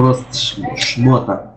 просто шмота.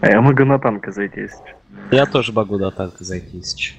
А я могу на танка зайти, если чё. Я тоже могу до танка зайти, если чё.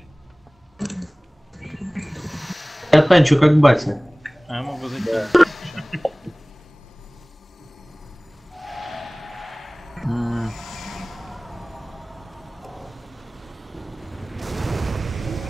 Я танчу как батя. А я могу зайти. М,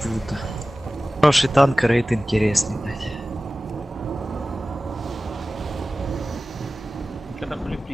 Круто. Хороший танк, рейд интересный,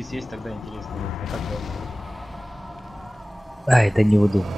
полиприз есть, тогда интересно. А неудобно.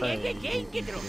я не деньги, друг.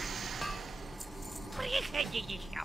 интересно. Приходи еще.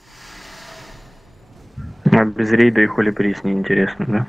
А без рейда и холи приз неинтересно, да?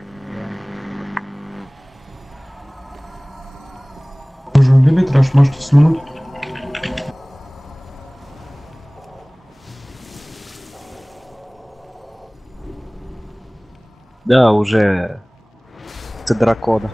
Уже убили трэш, можете смануть. Да, уже... Ты дракона.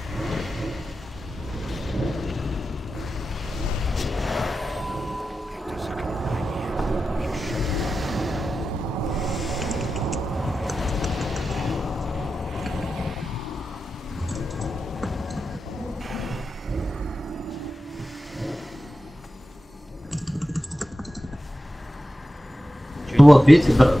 Вот, видите, дра-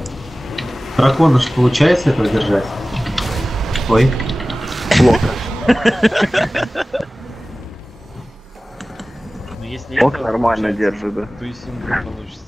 дракона же получается этого держать. Ой. Но если Ок, это нормально держит, да. То и сингл получится.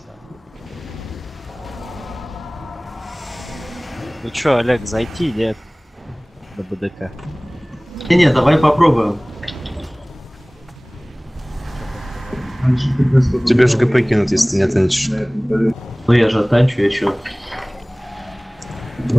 Ну чё, Олег, зайти, нет? До БДК. Не-не, давай попробуем. Тебе же ГП кинут, если ты не танчишь. Ну я же танчу, я чё.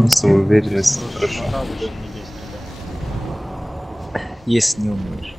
Самоуверенность. Хорошо. Если не умеешь.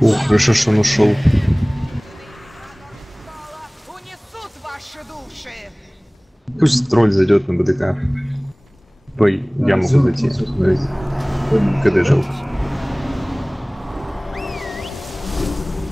Ух, хорошо, что он ушел. Пусть тролль зайдет на БДК. Ой, я могу зайти. КД жалко.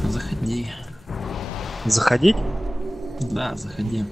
Заходи. Заходить? Да, заходи.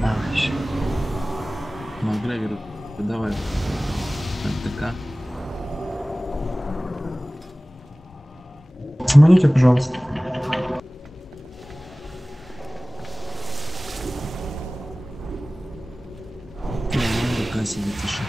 На, ещё. Макгрегор, давай. МТК. Сманите, пожалуйста. Еще.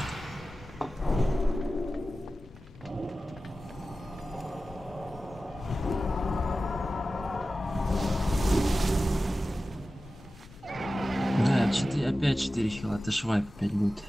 Да, четыре- опять 4 хила, это ж вайп опять будет.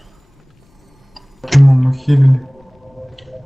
Почему мы хилили?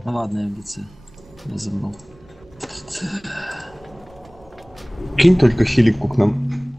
Ну ладно, я БЦ. Я забыл. Кинь только хилику к нам.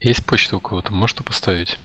Есть почта у кого-то, можете поставить?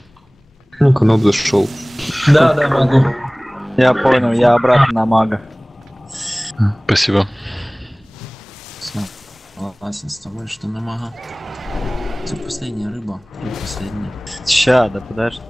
Ну, канал зашел. Да, да, могу. Я понял, я обратно на мага. Спасибо. Согласен с тобой, что на мага. Это последняя рыба. Рыба последняя. Ща, да подожди.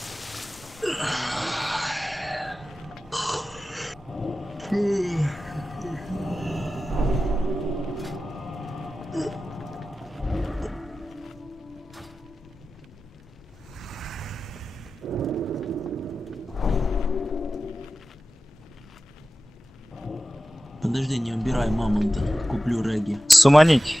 Подожди, не убирай мамонта. Куплю реги. Суманить.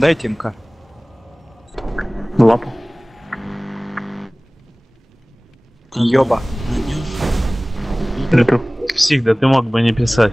Дайте МК. Ёба. Эту. Всегда ты мог бы не писать.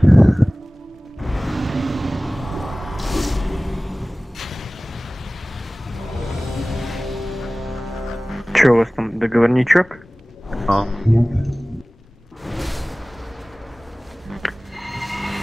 Че у вас там, договорничок?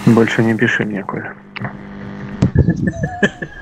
Больше не пиши мне, Коля.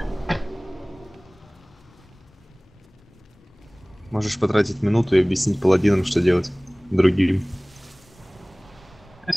Можешь потратить минуту и объяснить паладинам, что делать. Другим.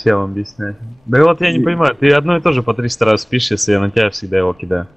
Я вам объясняю. Да вот я не понимаю, ты одно и то же по 300 раз пишешь, если я на тебя всегда его кидаю.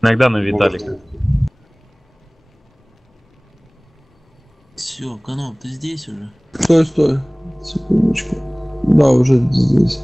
Иногда на Виталика. Все, Каноп, ты здесь уже? Стой, стой. Секундочку. Да, уже здесь.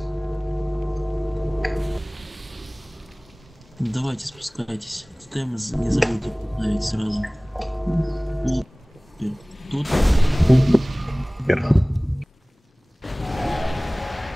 Давайте спускайтесь. Тотемы за- не забудьте поставить сразу. Тут Вверх.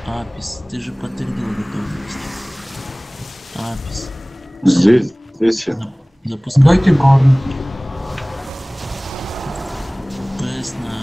Апис, ты же подтвердил готовность. Апис, Здесь, здесь сейчас. запускай Дайте гарн. ПС на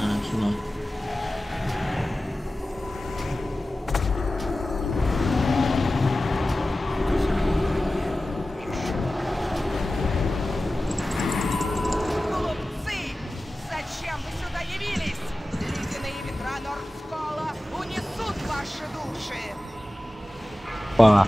Па.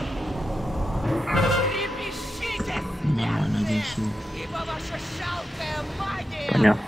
Трепещите, Нормально, один хил. ибо ваша жалкая магия Понятно.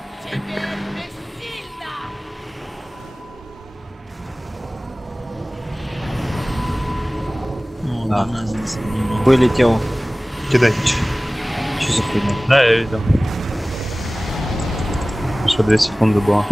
О, Да. здесь. Вылетел. Кидай. Что за хуйня? Да, я видел. Еще 2 секунды было.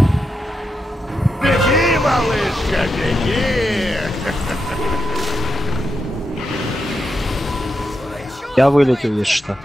Я вылетел, если что.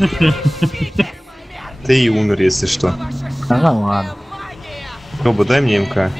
Ты и умер, если что. Ага, ладно. магия! Роба, дай мне МК.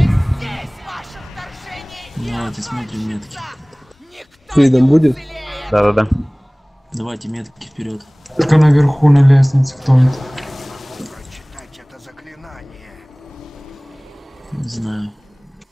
Давайте смотрим метки. Фридом будет? Да-да-да. Давайте метки вперед. Только наверху на лестнице кто это? Прочитать это заклинание. Не знаю.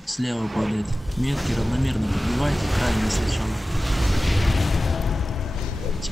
Слева падает. Метки равномерно подбивайте. Правильно сначала.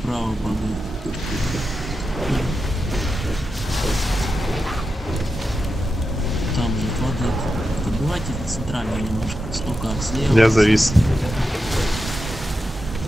Справа падает. Там же падает. Подбивайте центрально немножко. Стука слева. Я завис.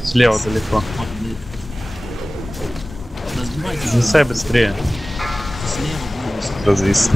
Слева далеко. Разбивайте. Зависай быстрее. Слева вывез. Развис.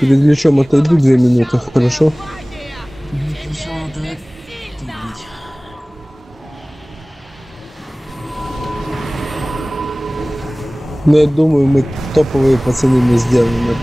Перед лечом отойду две минуты, хорошо? Но я думаю, мы топовые пацаны мы сделаем это.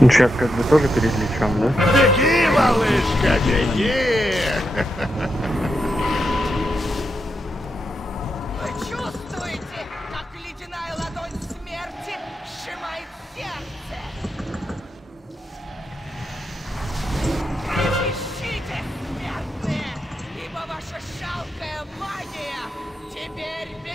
Ну, сейчас как бы тоже перед лечом, да? Беги, малышка, беги!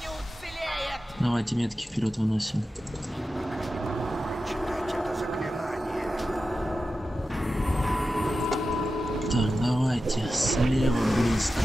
не уцелеет! Давайте метки вперед выносим. Так, давайте слева близко.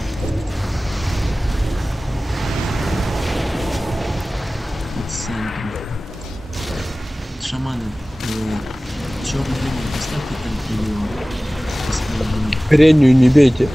Под центром. Шаманы, черный Хренью не бейте.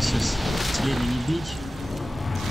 Сейчас цели не бить.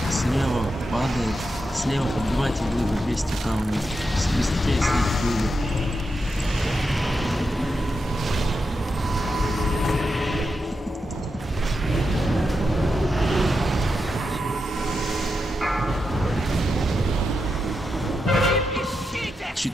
Слева падает. Слева подбивайте выйду 200 кауна. Быстрее слить выйду.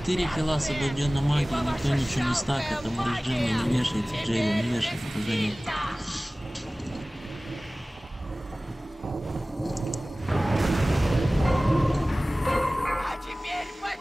Четыре хила с обойденной магией, никто ничего не ставит, там рождение не вешайте, Джерри, не вешайте, пожалуйста.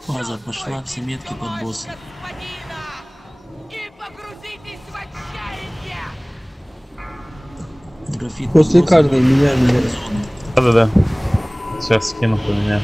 Пауза пошла, все метки под босса. После каждой меня меня. Да-да-да. Сейчас скину поменяю.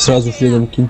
Сразу следом кинь.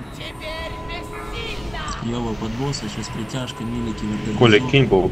Йова под босса, сейчас притяжка, милики, вертолет. Коля, кинь был.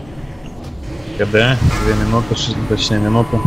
КД, две минуты, ш- точнее минуту.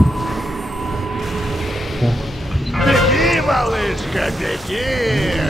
Беги, малышка, беги!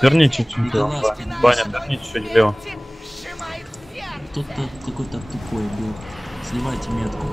Верни чуть-чуть. Николас, Баня, верни чуть-чуть сердце! Кто-то какой-то тупой был. Сливайте метку.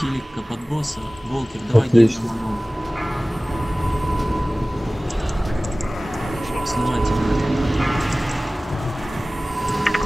Хилика под босса. Волкер, давай Отлично. метку.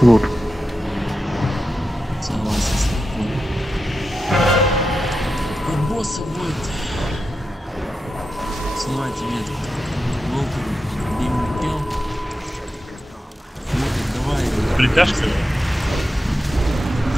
Лут. Согласен с тобой. Под босса будет. Сливайте метку. Волкер, бим не пел. Волкер, давай. Притяжка?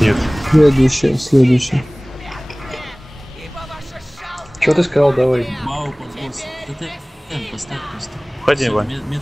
Нет. Следующее, следующее. Что ты сказал, давай? Бау под босса. ТТ, М, поставь просто. Входи, Всё, Вань. мет-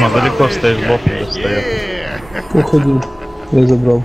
Ма, далеко стоишь, бог не достает. Уходи. Я забрал.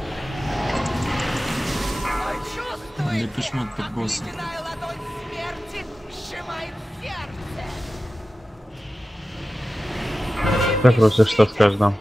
Для кошмар под босса. Так, короче, что скажешь нам?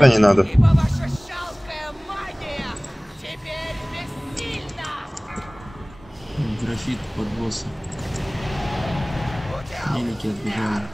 Да не надо. Графит под босса. Мелики отбегали.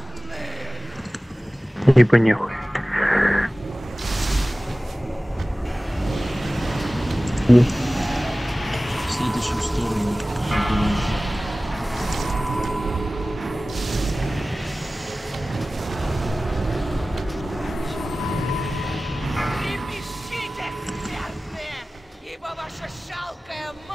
Не понехуй. В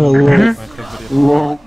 лол. А у меня,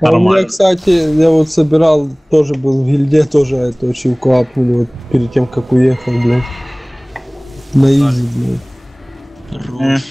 Нормально. кстати, я вот собирал, тоже был в гильде, тоже это очень капнули вот перед тем, как уехал, блядь. На изи, блядь.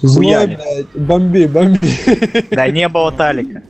Злой, блядь, бомби, бомби. Да не было талика.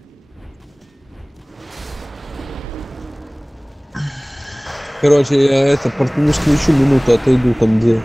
Короче, я это, портнешь ключу, минуту отойду там где.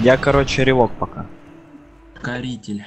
Я, короче, ревок пока. Коритель.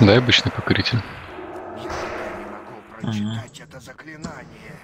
Дай обычный покоритель. Никогда не могу прочитать это заклинание.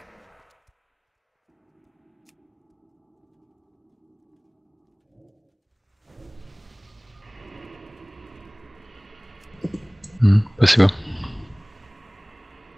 Спасибо.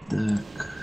Так.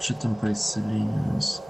Что там по исцелению у нас?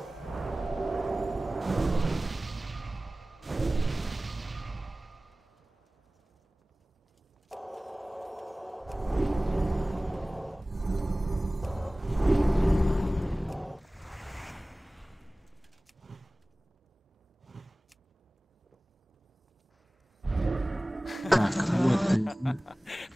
Так, вот ты,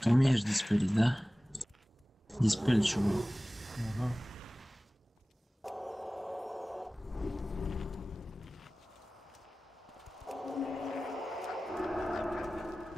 ты умеешь диспелить, да? Диспель чего?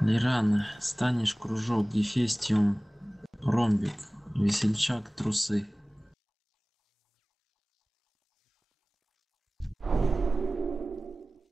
Лирана, станешь кружок, гефестиум, ромбик, весельчак, трусы.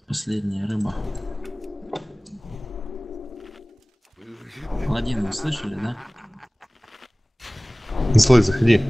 Последняя рыба. Паладин, вы слышали, да? Слой, заходи.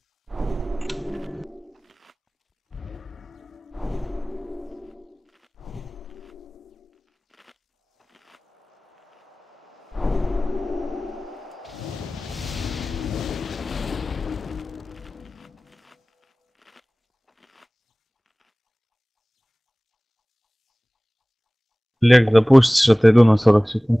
Лег, запустишь, отойду на 40 секунд.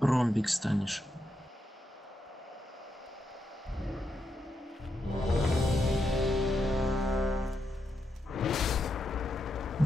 Ромбик станешь.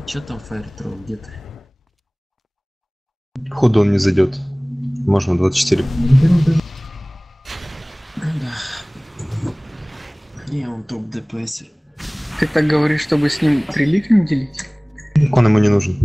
Че там фаертрол, где ты? Ходу он не зайдет. Можно 24. Да. Не, он топ ДПСер. Ты так говоришь, чтобы с ним прилив не делить? Он ему не нужен.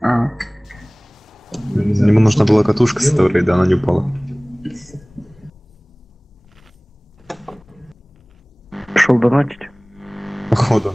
А. Ему нужна была катушка с этого рейда, она не упала. Пошел донатить. Походу.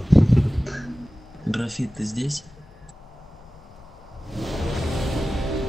Графит, ты здесь?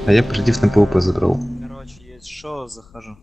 А я предив на ПВП забрал. Короче, есть шоу, захожу.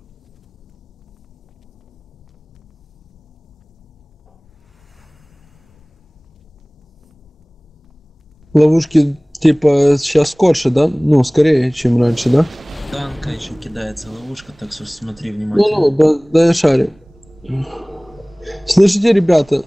Ловушки типа сейчас скорше, да? Ну, скорее, чем раньше, да? Танка еще кидается ловушка, так что смотри внимательно. Ну, ну, да, да я шарю. Слышите, ребята?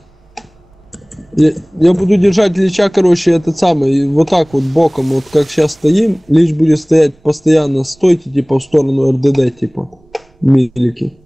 Я, я буду держать Лича, короче, этот самый, вот так вот боком, вот как сейчас стоим, Лич будет стоять постоянно, стойте, типа, в сторону РДД, типа, милики.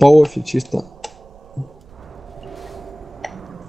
По офи чисто.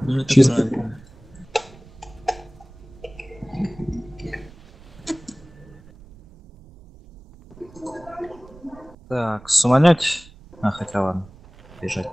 Ну, Чисто. правильно. Так, суманять? А, хотя ладно. Бежать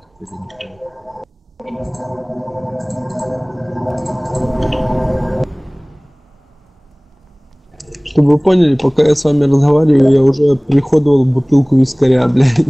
Чтобы вы поняли, пока я с вами разговариваю, я уже приходовал бутылку вискаря, блядь.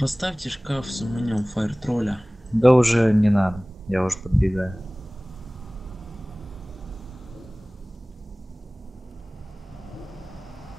Поставьте шкаф с умынем фаертролля. Да уже не надо, я уже подбегаю.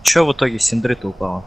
Чё в итоге Синдры-то упала?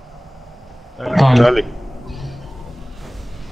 Там.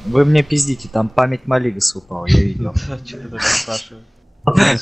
Вы мне пиздите, там память Малигаса упала, я видел. Спрашиваешь?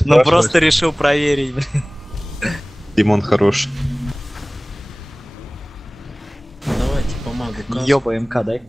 Ну просто решил проверить, блин. Димон хорош. Давайте помогу. Ёба МК дай.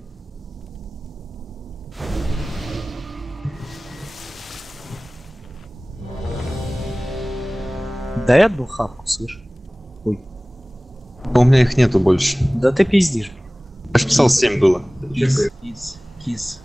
Дай одну хавку, слышь. Ой. А у меня их нету больше. Да ты пиздишь. Я ж писал 7 было. Кис, кис,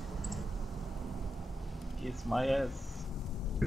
кис. Ass.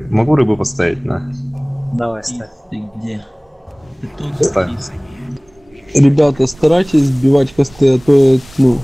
Могу рыбу поставить на. Давай, Кис, ставь. ты где? Ты тут, Ставь. кис. Ребята, старайтесь сбивать косты, а то я, ну,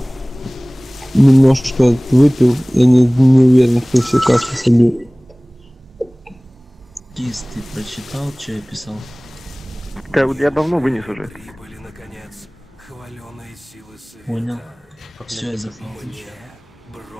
немножечко выпил, я не, не уверен, кто все касты собил. Кис, ты прочитал, что я писал? Да, вот я давно вынес уже. Прибыли, наконец, хваленые силы света. Понял? Все, я запал.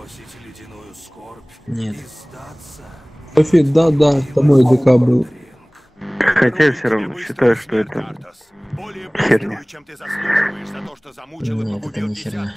Бросить ледяную скорбь Нет. и сдаться. Офи, да, да, это мой ДК был. Хотя я все равно считаю, что это херня. чем ты заслуживаешь за то, что замучил и Нет, это погубил не херня.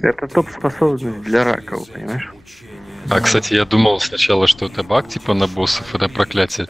Это топ-способность для раков, понимаешь? А, кстати, я думал сначала, что это баг типа на боссов, это проклятие.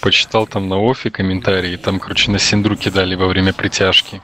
Почитал там на офи комментарии, там, короче, на синдру кидали во время притяжки.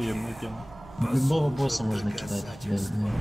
Охуенная тема. Любого босса можно кидать.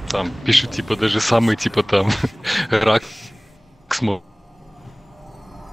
Там пишут, типа, даже самый, типа, там, рак смог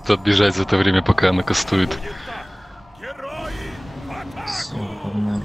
отбежать за это время, пока она кастует. Все, погнали.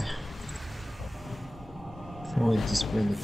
Ой. Чтобы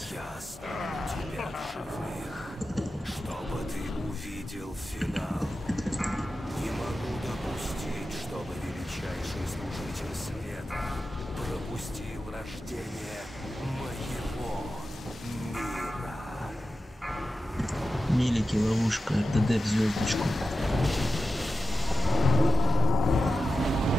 Милики, ловушка, РДД в звездочку.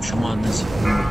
Чума на секунду.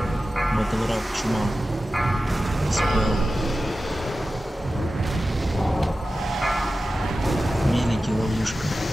Батлрап, чума. Спел. Милики, ловушка.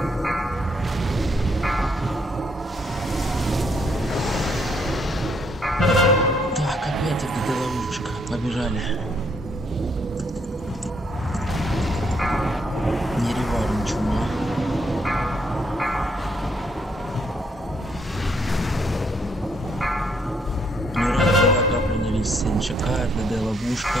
На весь Сенчака, РДД ловушка.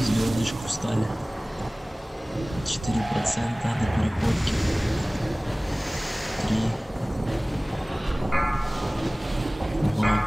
Звездочку встали. 4% до переходки. 3. 2.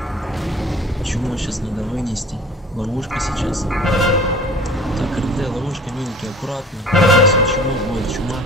Чуму сейчас надо вынести. Ловушка сейчас. Так, РД, ловушка, миленький, аккуратно. Если чума будет, чума.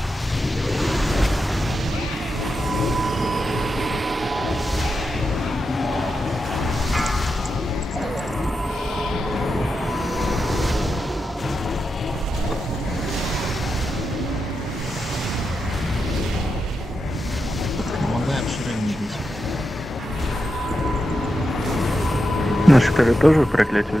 На шкале тоже проклятие.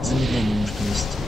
Замедление немножко есть.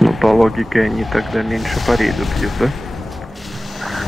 Ну, по логике они тогда меньше по рейду бьют, да?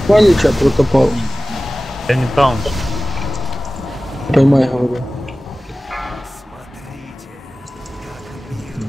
Панича протопал. Я не таун. Поймай, говорю.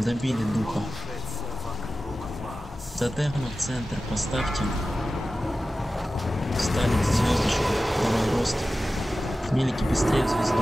Добили духа. Тотемно в центр поставьте. Ставим звездочку. Второй рост. Милики быстрее в звезду.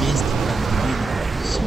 200 так, добили. Все.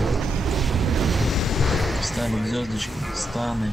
Ставим звездочку. Станы.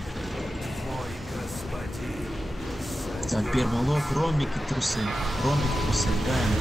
Так, первый лог, ромбики, трусы. Ромбик, трусы, играем.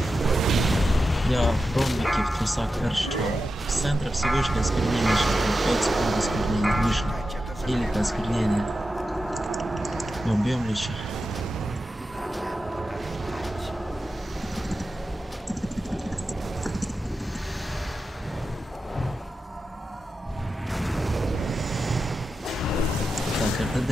Я в ромбике в трусах Эршчал. С центра Всевышнее осквернение сейчас. 5 секунд осквернения. Вышли. Или осквернение. Убьем лича.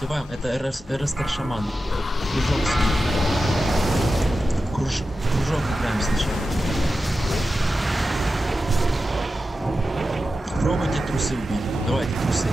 Сливаем. Это РС, шаман. Кружок слив. Круж, кружок играем сначала. Пробуйте трусы убить. Давайте трусы.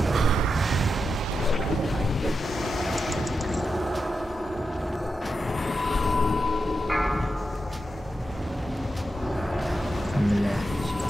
Бля.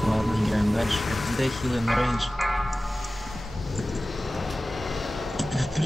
Ладно, играем дальше. Д хилы на рейндж.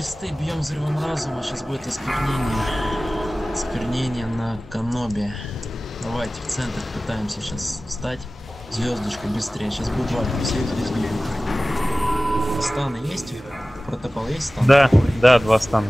Присты бьем взрывом разума. Сейчас будет осквернение. Осквернение на канобе. Давайте в центр пытаемся сейчас встать. Звездочку быстрее. Сейчас будет валька. Все в звезду. Станы есть? Протокол есть стан? Да, да, два стана.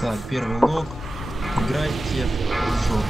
Так, первый лог. Играйте кружок.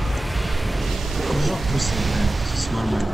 Кружок трусы играем. Все нормально.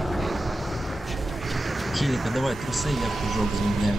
Килика, давай трусы, я кружок замедляю.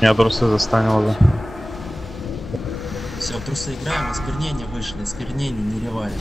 Я трусы застанил уже. Все, трусы играем, осквернение вышли, осквернение не ревали.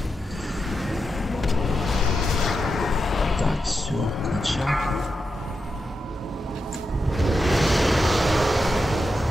Так, все, начал.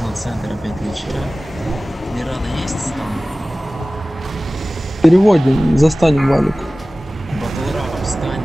На центр опять лечера. Лирана есть стан? Переводим, застанем валик. Батлрап, встань,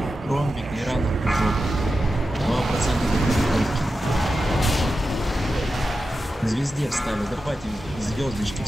Звезде встали, давайте звездочки.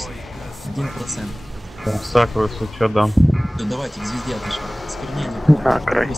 Один процент. Сакру, что дам. Да давайте к звезде отошли. Сквернение. На край.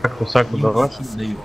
Сакру, Сакру, давай. Хил даю.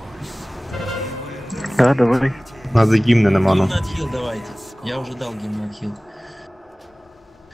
Да, давай. Надо гимны на ману. Гимн от хил давайте. Я уже дал гимн от хил.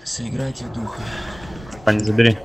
Все, играйте в духа. Пани, забери.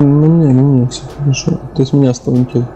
Ну не, ну не, все хорошо. То есть меня стаунтил.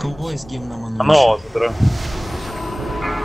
Так, уф, у кого есть гимн на ману? Оно, забираю.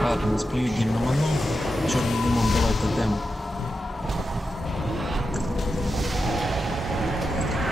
Ладно, спою гимн на ману. Черный лимон, давай тотем.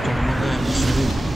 Помогаем Мишеру.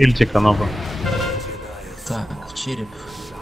Ильтик, оно. Так, в череп.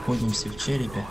Ходим все в черепе.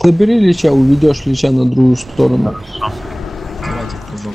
Забери Лича, уведешь Лича на другую сторону. Давайте в кружок.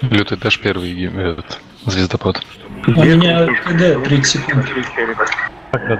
Лютый дашь первый этот, звездопад. У меня КД 30 секунд.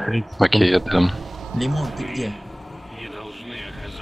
30. Окей, я дам. Лимон, ты где?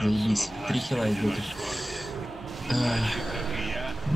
Заебись. Три хила. Эх,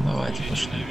Давайте пошли.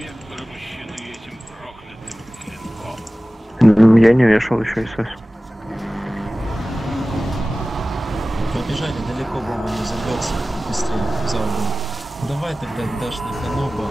Я не вешал еще СС. Побежали далеко, бомба не взорвется. Быстрее, за угол. Давай тогда дашь на Каноба,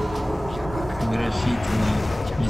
графит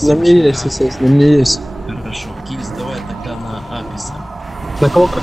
на... На мне есть СС, на мне есть. Хорошо. Кильс, давай тогда на Аписа. На кого как?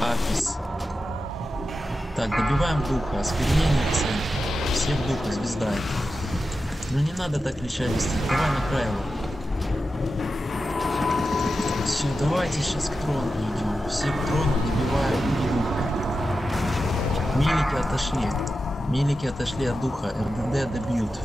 Апис. Так, добиваем духа. Осквернение цель. Все в духа, звезда. Ну не надо так кричать. Давай на Крайло. Все, давайте сейчас к трону идем. Все к трону добиваем духа. Милики отошли. Милики отошли от духа. РДД добьют.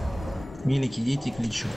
Милики, идите к личу.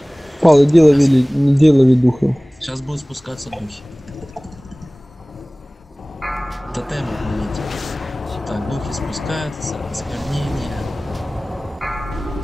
Пал, иди лови, ли- иди лови духа. Сейчас будут спускаться духи. Тотем отмените. Так, духи спускаются. Сквернение.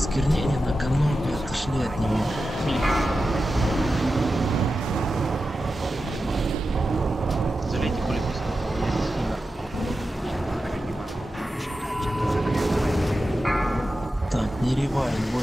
Сквернение на канопе. Отошли от него. Залейте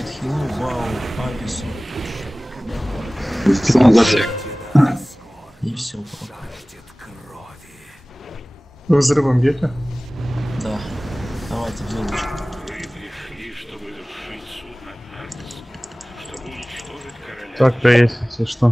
хилу, вау, апису. И все. Вы взрывом бьете? Да. Давайте в звездочку. Сакра есть, если что.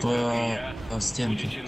По, по стенке.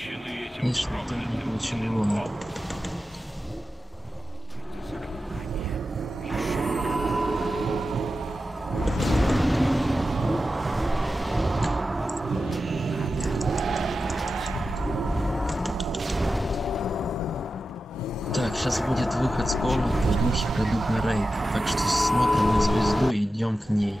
Сейчас будет выход с комнаты, духи пойдут на рейд. Так что смотрим на звезду и идем к ней.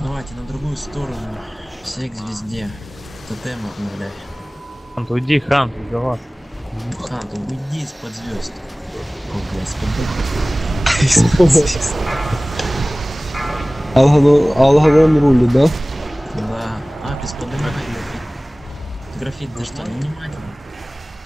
Давайте на другую сторону. Все к звезде. Тотем обновляй. Хант, уйди, Хант, давай. Хант, уйди из-под звезд. О, блядь, из-под духа. Алгадон, Алгадон рулит, да? Да. Апис, поднимай графит. Графит, ты что, не внимательно?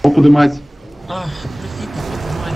О, подымать. А.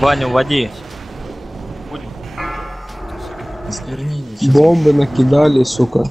Ваню, води. Бомбы накидали, сука.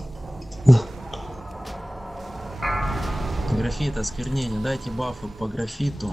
Графит, осквернение. Дайте бафы по графиту.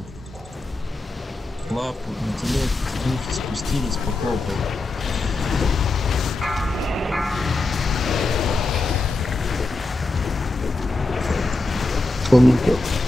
Лапу, интеллект, духи спустились, похлопали. Комната.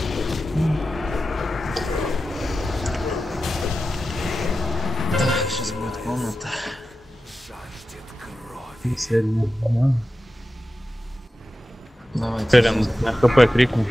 Давайте. Прям на хп крикну.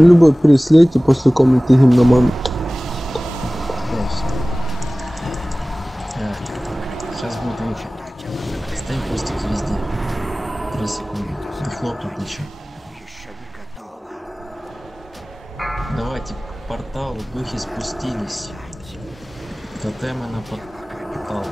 Любой приз слейте после комнаты гимноман. Сейчас будет выход. Ставим постик везде. Три секунды. И хлопнут еще. Давайте к порталу, духи спустились. Тотемы на портал.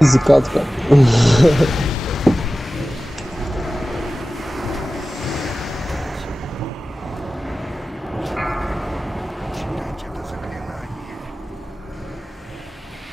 Закатка.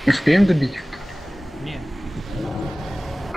Успеем добить?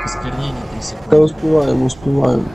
Осквернение 3 Да секунды. успеваем, успеваем.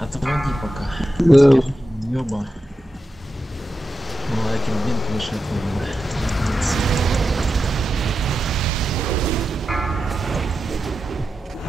Отводи пока. Да. Ёба. Ну, Лайкер бинт выше этого.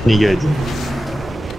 Не я один.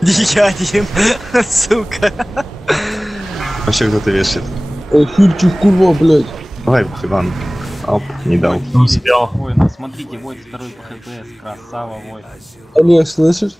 Я один, сука. Вообще кто-то вешает. Эй, Хильчик, курва, блядь. Давай, Иван. Оп, не дал. Не успел. Ой, ну смотрите, Войд второй по ХПС, красава, Войд. Олег, слышишь?